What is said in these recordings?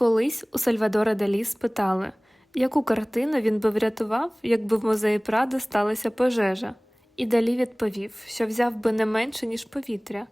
Колись у Сальвадора Далі спитали, яку картину він би врятував, якби в музеї Прада сталася пожежа. І Далі відповів, що взяв би не менше, ніж повітря,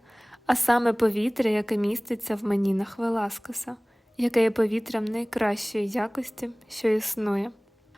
а саме повітря, яке міститься в манінах Веласкеса, яке є повітрям найкращої якості, що існує.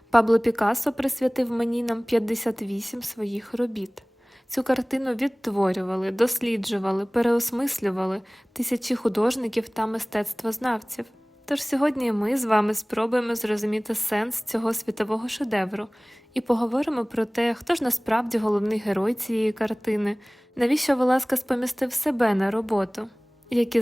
Пабло Пікассо присвятив манінам 58 своїх робіт. Цю картину відтворювали, досліджували, переосмислювали тисячі художників та мистецтвознавців. Тож сьогодні ми з вами спробуємо зрозуміти сенс цього світового шедевру і поговоримо про те, хто ж насправді головний герой цієї картини, навіщо Веласкес помістив себе на роботу, які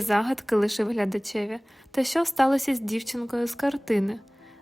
загадки лишив глядачеві, та що сталося з дівчинкою з картини.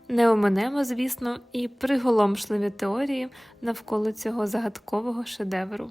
Не оминемо, звісно, і приголомшливі теорії навколо цього загадкового шедевру.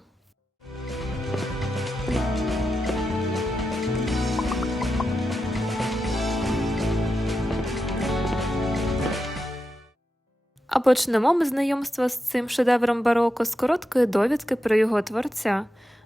Почнемо ми знайомство з цим шедевром бароко з короткої довідки про його творця.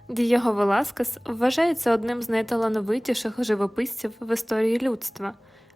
Дієго Веласкес вважається одним з найталановитіших живописців в історії людства.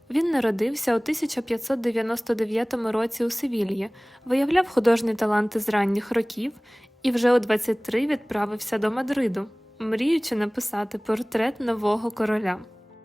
Він народився у 1599 році у Севільї, виявляв художні таланти з ранніх років і вже у 23 відправився до Мадриду, мріючи написати портрет нового короля.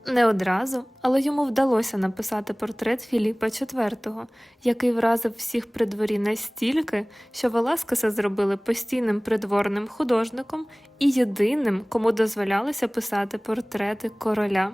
Не одразу, але йому вдалося написати портрет Філіпа IV, який вразив всіх при дворі настільки, що Веласкеса зробили постійним придворним художником і єдиним, кому дозволялося писати портрети короля.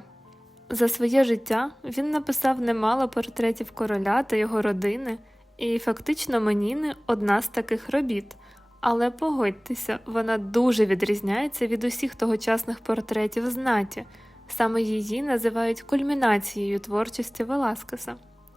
За своє життя він написав немало портретів короля та його родини, і фактично Меніни одна з таких робіт. Але погодьтеся, вона дуже відрізняється від усіх тогочасних портретів знаті. Саме її називають кульмінацією творчості Веласкеса.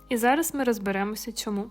І зараз ми розберемося чому.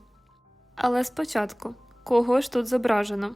Але спочатку, кого ж тут зображено?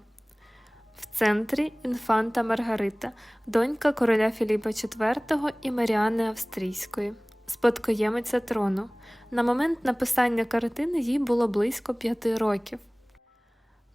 В центрі інфанта Маргарита, донька короля Філіпа IV і Маріани Австрійської, спадкоємиця трону. На момент написання картини їй було близько п'яти років.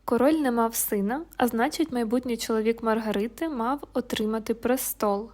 Король не мав сина, а значить, майбутній чоловік Маргарити мав отримати престол.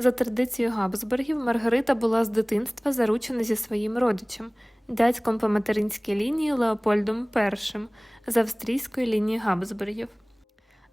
За традицією Габсбургів, Маргарита була з дитинства заручена зі своїм родичем, дядьком по материнській лінії Леопольдом І з австрійської лінії Габсбургів.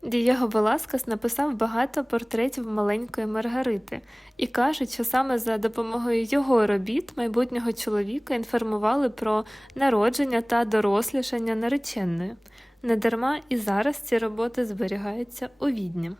Дієго Веласкес написав багато портретів маленької Маргарити і кажуть, що саме за допомогою його робіт майбутнього чоловіка інформували про народження та дорослішання нареченої. Недарма і зараз ці роботи зберігаються у відні.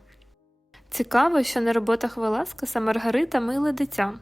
Цікаво, що на роботах Веласкеса Маргарита миле дитя,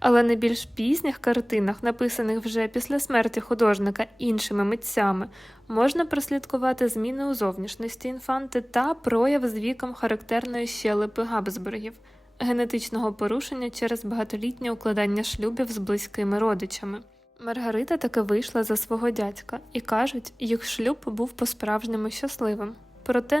але на більш пізніх картинах, написаних вже після смерті художника іншими митцями, можна прослідкувати зміни у зовнішності інфанти та прояв з віком характерної щелепи Габсбургів, генетичного порушення через багатолітнє укладання шлюбів з близькими родичами. Маргарита таки вийшла за свого дядька, і кажуть, їх шлюб був по-справжньому щасливим, проте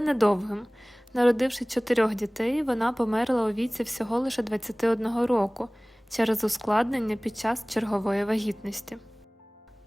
недовгим. Народивши чотирьох дітей, вона померла у віці всього лише 21 року через ускладнення під час чергової вагітності.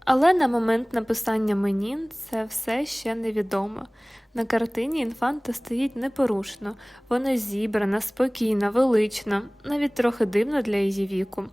Але на момент написання Менін це все ще невідомо. На картині інфанта стоїть непорушно, вона зібрана, спокійна, велична, навіть трохи дивно для її віку.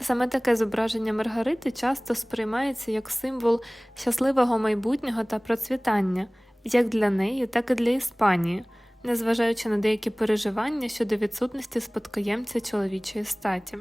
Саме таке зображення Маргарити часто сприймається як символ щасливого майбутнього та процвітання, як для неї, так і для Іспанії незважаючи на деякі переживання щодо відсутності спадкоємця чоловічої статі.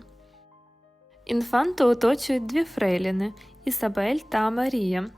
Інфанту оточують дві фрейліни Ісабель та Марія,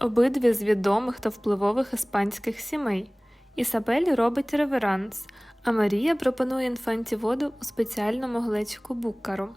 обидві з відомих та впливових іспанських сімей. Ісабель робить реверанс, а Марія пропонує інфанті воду у спеціальному глечику буккару.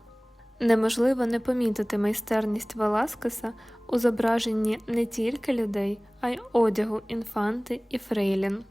Неможливо не помітити майстерність Веласкеса у зображенні не тільки людей, а й одягу інфанти і фрейлін.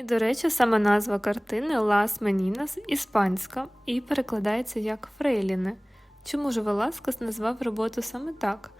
І, до речі, саме назва картини Лас Менінас іспанська і перекладається як Фрейліни. Чому ж Веласкес назвав роботу саме так?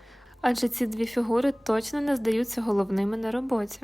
Адже ці дві фігури точно не здаються головними на роботі.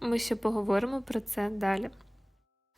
Ми ще поговоримо про це далі.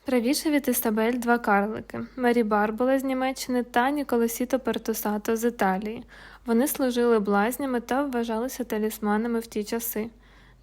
Правіше від Істабель два карлики Мері Барбола з Німеччини та Ніколесіто Пертусато з Італії. Вони служили блазнями та вважалися талісманами в ті часи.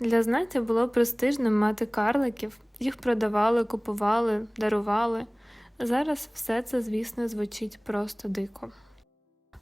Для знаті було престижним мати карликів, їх продавали, купували, дарували. Зараз все це, звісно, звучить просто дико.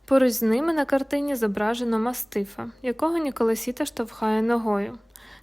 Поруч з ними на картині зображено мастифа, якого Ніколасіта штовхає ногою.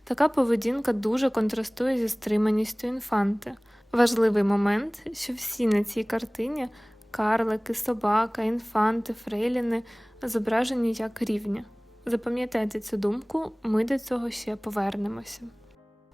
Така поведінка дуже контрастує зі стриманістю інфанти. Важливий момент, що всі на цій картині карлики, собака, інфанти, фрейліни зображені як рівні. Запам'ятайте цю думку, ми до цього ще повернемося.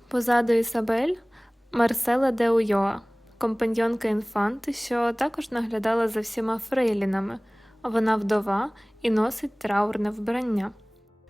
Позаду Ісабель Марсела де Уйоа, компаньонка інфанти, що також наглядала за всіма фрейлінами. Вона вдова і носить траурне вбрання.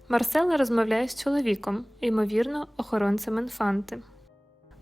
Марсела розмовляє з чоловіком, ймовірно, охоронцем інфанти.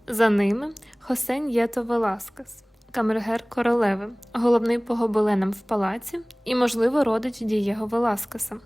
За ними Хосень Єто Веласкес, камергер королеви, головний по гобеленам в палаці і, можливо, родич Дієго Веласкеса.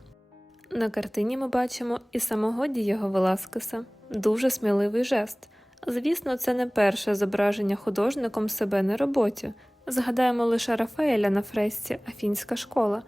На картині ми бачимо і самого Дієго Веласкеса дуже сміливий жест. Звісно, це не перше зображення художником себе на роботі. Згадаємо лише Рафаеля на фресці Афінська школа,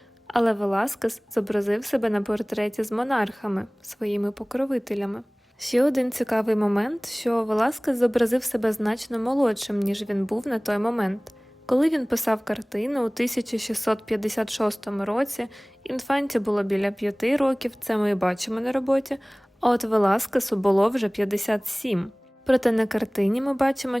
але Веласкес зобразив себе на портреті з монархами, своїми покровителями. Ще один цікавий момент, що Веласкес зобразив себе значно молодшим, ніж він був на той момент. Коли він писав картину у 1656 році, інфанті було біля 5 років, це ми і бачимо на роботі, а от Веласкесу було вже 57. Проте на картині ми бачимо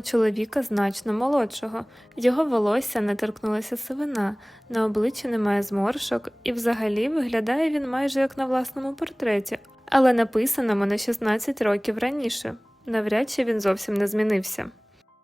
чоловіка значно молодшого, його волосся не торкнулася сивина, на обличчі немає зморшок, і взагалі виглядає він майже як на власному портреті, але написаному на 16 років раніше. Навряд чи він зовсім не змінився.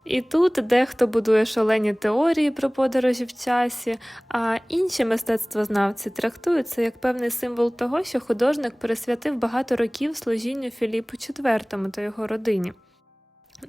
І тут дехто будує шалені теорії про подорожі в часі, а інші мистецтвознавці трактують це як певний символ того, що художник присвятив багато років служінню Філіпу IV та його родині.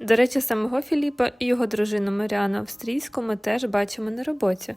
До речі, самого Філіпа і його дружину Маріану Австрійську ми теж бачимо на роботі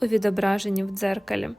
у відображенні в дзеркалі.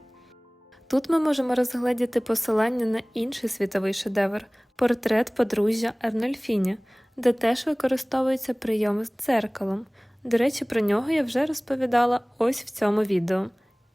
Тут ми можемо розгледіти посилання на інший світовий шедевр портрет подружжя Арнольфіні, де теж використовується прийом з дзеркалом. До речі, про нього я вже розповідала ось в цьому відео.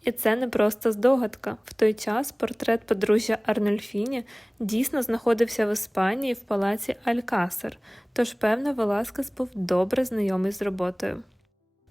І це не просто здогадка. В той час портрет подружжя Арнольфіні дійсно знаходився в Іспанії в палаці Алькасер, тож, певно, Веласкес був добре знайомий з роботою.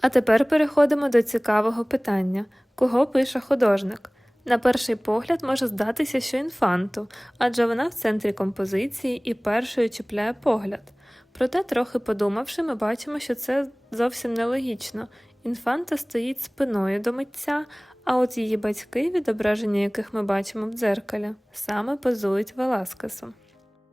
А тепер переходимо до цікавого питання кого пише художник? На перший погляд може здатися, що інфанту, адже вона в центрі композиції і першою чіпляє погляд. Проте, трохи подумавши, ми бачимо, що це зовсім нелогічно. Інфанта стоїть спиною до митця, а от її батьки, відображення яких ми бачимо в дзеркалі, саме позують Веласкесу.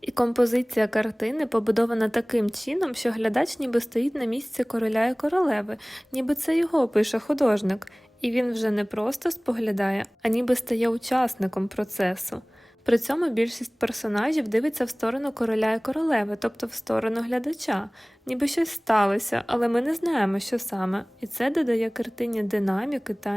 І композиція картини побудована таким чином, що глядач ніби стоїть на місці короля і королеви, ніби це його пише художник, і він вже не просто споглядає, а ніби стає учасником процесу. При цьому більшість персонажів дивиться в сторону короля і королеви, тобто в сторону глядача, ніби щось сталося, але ми не знаємо, що саме, і це додає картині динаміки та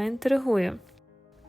інтригує.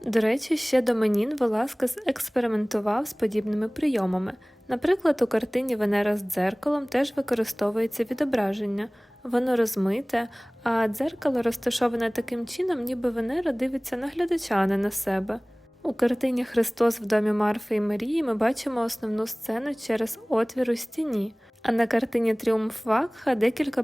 До речі, ще до Менін Веласкес експериментував з подібними прийомами. Наприклад, у картині Венера з дзеркалом теж використовується відображення, воно розмите, а дзеркало розташоване таким чином, ніби Венера дивиться на глядача, а не на себе. У картині Христос в домі Марфи і Марії ми бачимо основну сцену через отвір у стіні, а на картині Тріумф Вакха декілька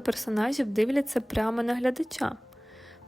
персонажів дивляться прямо на глядача.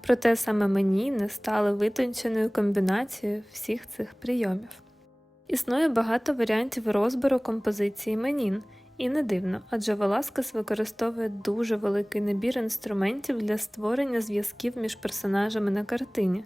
Проте саме мені не стали витонченою комбінацією всіх цих прийомів. Існує багато варіантів розбору композиції Менін, і не дивно, адже Веласкес використовує дуже великий набір інструментів для створення зв'язків між персонажами на картині.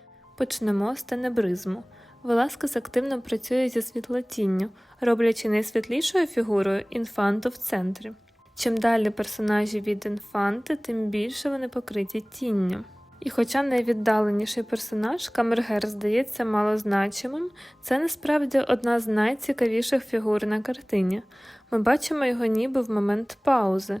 Почнемо з тенебризму. Веласкес активно працює зі світлотінню, роблячи найсвітлішою фігурою інфанту в центрі. Чим далі персонажі від інфанти, тим більше вони покриті тінню. І хоча найвіддаленіший персонаж Камергер здається малозначимим, це насправді одна з найцікавіших фігур на картині. Ми бачимо його ніби в момент паузи,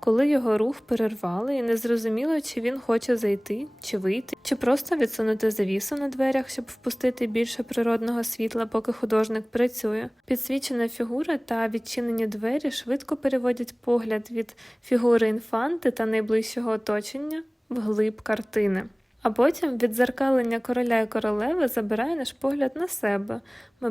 коли його рух перервали, і незрозуміло, чи він хоче зайти, чи вийти, чи просто відсунути завісу на дверях, щоб впустити більше природного світла, поки художник працює. Підсвічена фігура та відчинені двері швидко переводять погляд від фігури інфанти та найближчого оточення вглиб картини. А потім відзеркалення короля і королеви забирає наш погляд на себе. Ми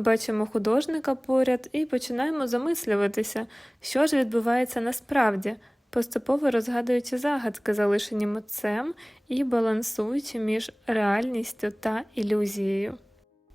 бачимо художника поряд і починаємо замислюватися, що ж відбувається насправді, поступово розгадуючи загадки, залишені митцем і балансуючи між реальністю та ілюзією.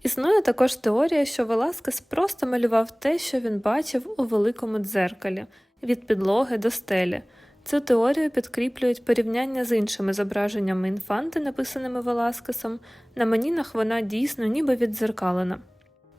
Існує також теорія, що Веласкес просто малював те, що він бачив у великому дзеркалі від підлоги до стелі. Цю теорію підкріплюють порівняння з іншими зображеннями інфанти, написаними Веласкесом. На манінах вона дійсно ніби віддзеркалена.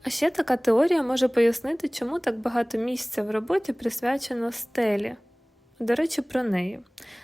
А ще така теорія може пояснити, чому так багато місця в роботі присвячено стелі. До речі, про неї.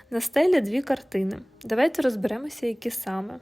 На стелі дві картини. Давайте розберемося, які саме.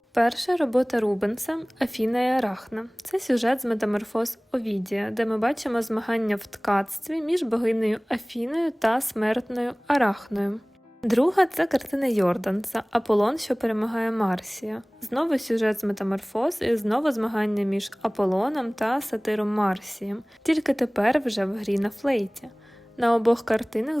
Перша робота Рубенса Афіна і Арахна. Це сюжет з метаморфоз Овідія, де ми бачимо змагання в ткацтві між богинею Афіною та смертною Арахною. Друга це картина Йорданса Аполлон, що перемагає Марсія. Знову сюжет з метаморфоз і знову змагання між Аполлоном та сатиром Марсієм, тільки тепер вже в грі на флейті. На обох картинах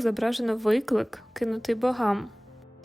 зображено виклик, кинутий богам.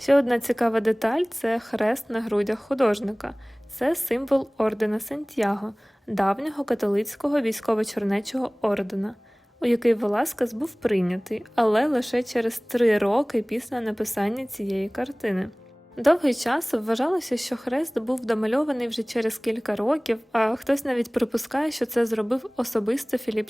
Ще одна цікава деталь це хрест на грудях художника. Це символ ордена Сантьяго, давнього католицького військово-чорнечого ордена, у який Веласкес був прийнятий, але лише через три роки після написання цієї картини. Довгий час вважалося, що хрест був домальований вже через кілька років, а хтось навіть припускає, що це зробив особисто Філіп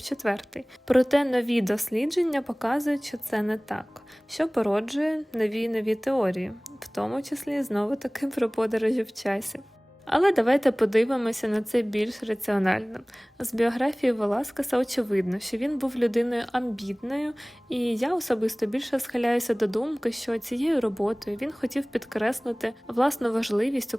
IV. Проте нові дослідження показують, що це не так, що породжує нові нові теорії, в тому числі знову таки про подорожі в часі. Але давайте подивимося на це більш раціонально. З біографії Веласкеса очевидно, що він був людиною амбітною, і я особисто більше схиляюся до думки, що цією роботою він хотів підкреслити власну важливість у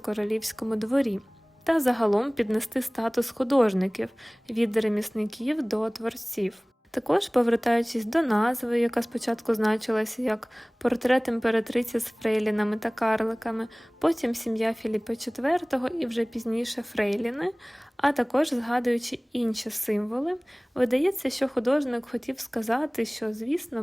королівському дворі та загалом піднести статус художників від ремісників до творців. Також, повертаючись до назви, яка спочатку значилася як портрет імператриці з фрейлінами та карликами, потім сім'я Філіпа IV і вже пізніше Фрейліни, а також згадуючи інші символи, видається, що художник хотів сказати, що, звісно,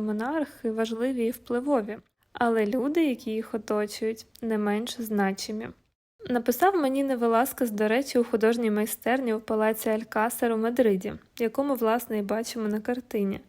монархи важливі і впливові, але люди, які їх оточують, не менш значимі. Написав мені Невеласкес, до речі, у художній майстерні в палаці Алькасар у Мадриді, яку ми, власне, і бачимо на картині.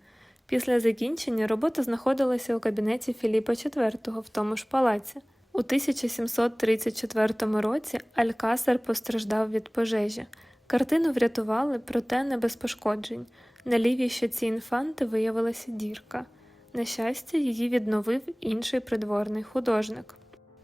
Після закінчення робота знаходилася у кабінеті Філіпа IV в тому ж палаці. У 1734 році Алькасар постраждав від пожежі. Картину врятували, проте не без пошкоджень. На лівій щоці інфанти виявилася дірка. На щастя, її відновив інший придворний художник.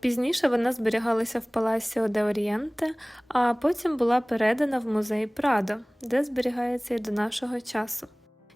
Пізніше вона зберігалася в Паласіо де Орієнте, а потім була передана в музей Прадо, де зберігається і до нашого часу.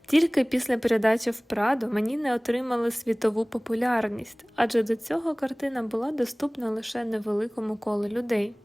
Тільки після передачі в Прадо мені не отримали світову популярність, адже до цього картина була доступна лише невеликому колу людей.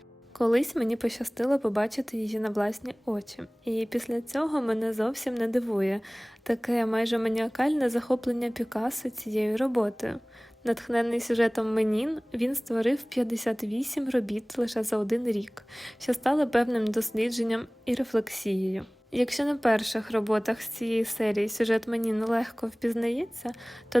Колись мені пощастило побачити її на власні очі, і після цього мене зовсім не дивує таке майже маніакальне захоплення Пікассо цією роботою. Натхнений сюжетом Менін, він створив 58 робіт лише за один рік, що стало певним дослідженням і рефлексією. Якщо на перших роботах з цієї серії сюжет Менін легко впізнається, то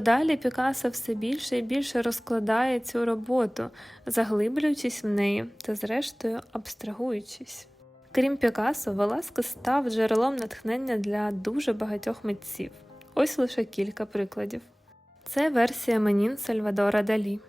далі Пікассо все більше і більше розкладає цю роботу, заглиблюючись в неї та, зрештою, абстрагуючись. Крім Пікассо, Веласкес став джерелом натхнення для дуже багатьох митців. Ось лише кілька прикладів. Це версія Менін Сальвадора Далі.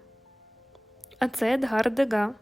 А це Едгар Дега.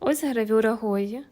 Ось гравюра Гої.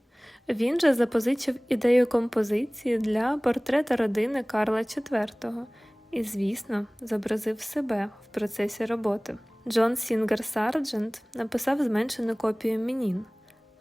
Він же запозичив ідею композиції для портрета родини Карла IV і, звісно, зобразив себе в процесі роботи. Джон Сінгер Сарджент написав зменшену копію Менін,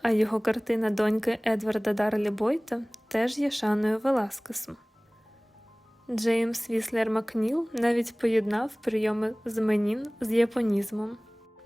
а його картина доньки Едварда Дарлі Бойта теж є шаною Веласкесу. Джеймс Віслер Макніл навіть поєднав прийоми з Менін з японізмом.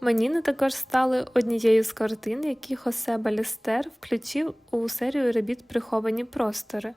Меніни також стали однією з картин, які Хосе Балістер включив у серію робіт Приховані простори.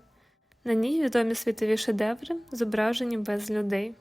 На ній відомі світові шедеври, зображені без людей.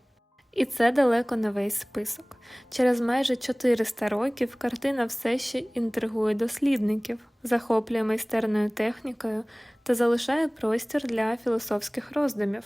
І це далеко не весь список. Через майже 400 років картина все ще інтригує дослідників, захоплює майстерною технікою та залишає простір для філософських роздумів.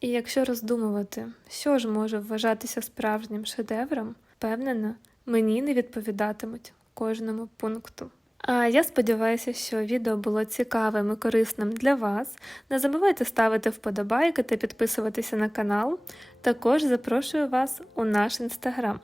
І якщо роздумувати, що ж може вважатися справжнім шедевром, впевнена, мені не відповідатимуть кожному пункту. А я сподіваюся, що відео було цікавим і корисним для вас. Не забувайте ставити вподобайки та підписуватися на канал. Також запрошую вас у наш інстаграм.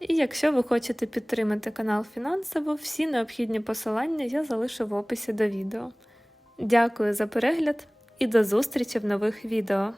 І якщо ви хочете підтримати канал фінансово, всі необхідні посилання я залишу в описі до відео. Дякую за перегляд і до зустрічі в нових відео!